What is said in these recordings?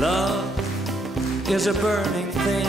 Love is a burning thing,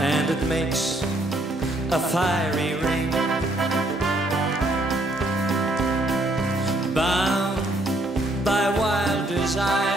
and it makes a fiery ring. Bound by wild desire,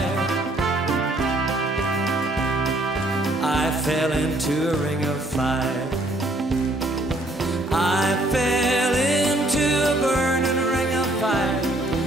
fell into a ring of fire. I fell into a burning ring of fire.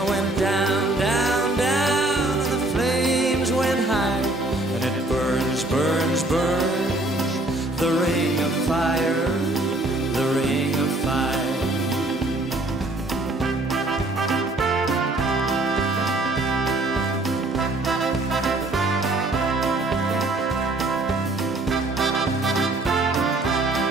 I went down, down, down, and the flames went high. And it burns, burns, burns,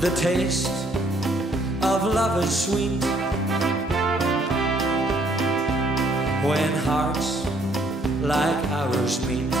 The taste of love is sweet when hearts like ours meet.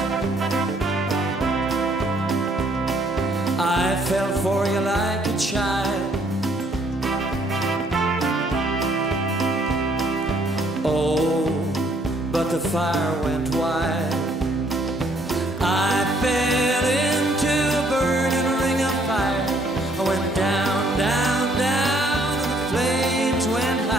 I fell for you like a child. Oh, but the fire went wild.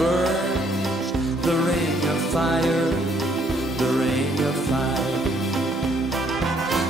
Burns, the ring of fire, the ring of fire.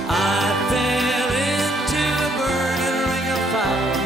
I fell into a burning ring of fire.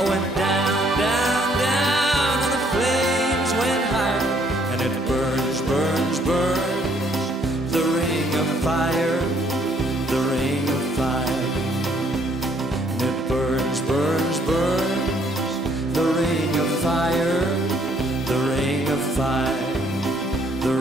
I went down, down, down, and the flames went high. And it burns, burns, burns, the ring of fire, the ring of fire. And it burns, burns,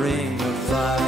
ring of fire.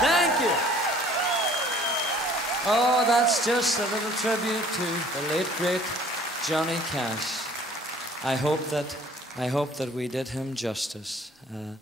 Thank you. Oh, that's just a little tribute to the late great Johnny Cash. I hope that I hope that we did him justice. Uh,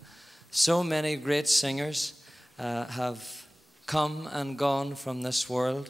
so many great singers uh, have come and gone from this world,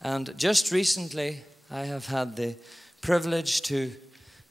and just recently I have had the privilege to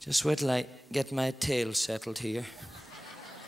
just wait till I get my tail settled here.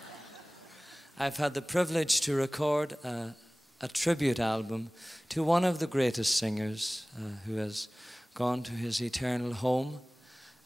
I've had the privilege to record a, a tribute album to one of the greatest singers uh, who has gone to his eternal home,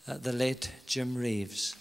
uh, the late Jim Reeves.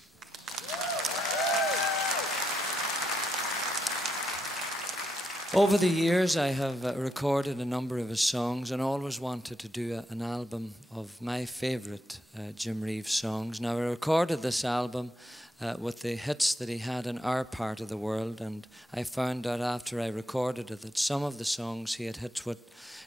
Over the years, I have uh, recorded a number of his songs and always wanted to do a, an album of my favourite uh, Jim Reeves songs. Now, I recorded this album uh, with the hits that he had in our part of the world, and I found out after I recorded it that some of the songs he had hits with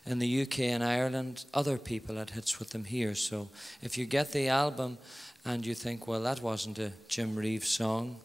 in the UK and Ireland, other people had hits with them here. So if you get the album and you think, well, that wasn't a Jim Reeves song,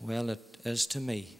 well, it is to me.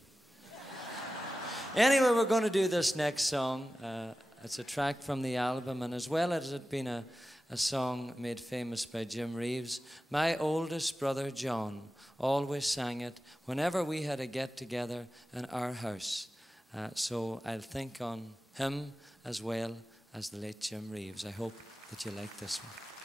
Anyway, we're going to do this next song. Uh, it's a track from the album, and as well as it being a, a song made famous by Jim Reeves, my oldest brother John always sang it whenever we had a get together in our house. Uh, so I'll think on him as well as the late Jim Reeves. I hope that you like this one.